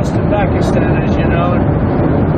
close to Pakistan, as you know,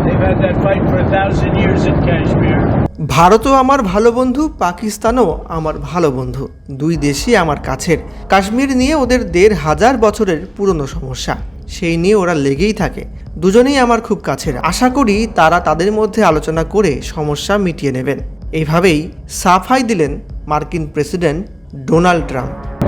they've had that fight for a thousand years in Kashmir. ভারতও আমার ভালো বন্ধু পাকিস্তানও আমার ভালো বন্ধু। দুই দেশই আমার কাছের। কাশ্মীর নিয়ে ওদের দেড় হাজার বছরের পুরনো সমস্যা। সেই নিয়ে ওরা লেগেই থাকে। দুজনেই আমার খুব কাছের। আশা করি তারা তাদের মধ্যে আলোচনা করে সমস্যা মিটিয়ে নেবেন। এইভাবেই সাফাই দিলেন মার্কিন প্রেসিডেন্ট ডোনাল্ড ট্রাম্প।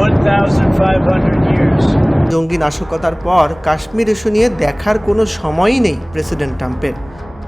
1,500 years. জঙ্গি নাশকতার পর কাশ্মীর ইস্যু নিয়ে দেখার কোনো সময়ই নেই প্রেসিডেন্ট ট্রাম্পের।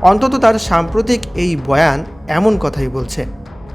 অন্তত তার সাম্প্রতিক এই বয়ান এমন কথাই বলছে।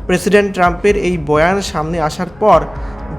প্রেসিডেন্ট ট্রাম্পের এই বয়ান সামনে আসার পর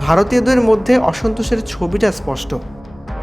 ভারতীয়দের মধ্যে অসন্তোষের ছবিটা স্পষ্ট।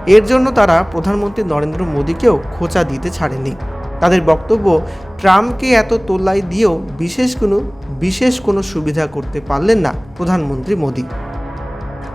এর জন্য তারা প্রধানমন্ত্রী নরেন্দ্র মোদীকেও খোঁচা দিতে ছাড়েনি। তাদের বক্তব্য, ট্রাম্পকে এত তোল্লাই দিয়েও বিশেষ কোনো বিশেষ কোনো সুবিধা করতে পারলেন না প্রধানমন্ত্রী মোদী।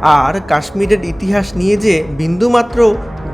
আর কাশ্মীরের ইতিহাস নিয়ে যে বিন্দুমাত্র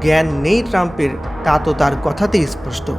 জ্ঞান নেই ট্রাম্পের তা তো তার কথাতেই স্পষ্ট।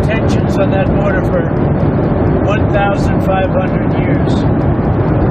Intentions on that. Border for 1,500 years.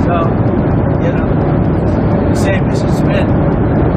So, you know, the same as it's been.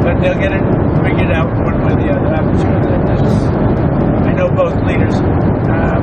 But they'll get it figured out one way or the other. I'm sure that that's, I know both leaders. Um,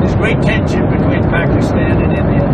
there's great tension between Pakistan and India,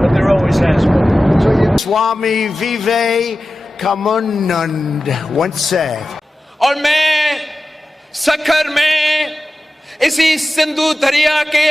but there always has been. Swami Vivekanand once said, और मैं सखर में इसी सिंधु दरिया के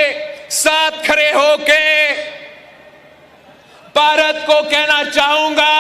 साथ खड़े होके भारत को कहना चाहूँगा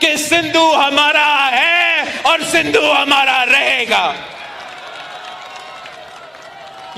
कि सिंधु हमारा है और सिंधु हमारा रहेगा।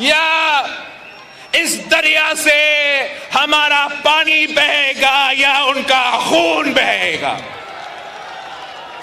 या इस दरिया से हमारा पानी बहेगा या उनका खून बहेगा।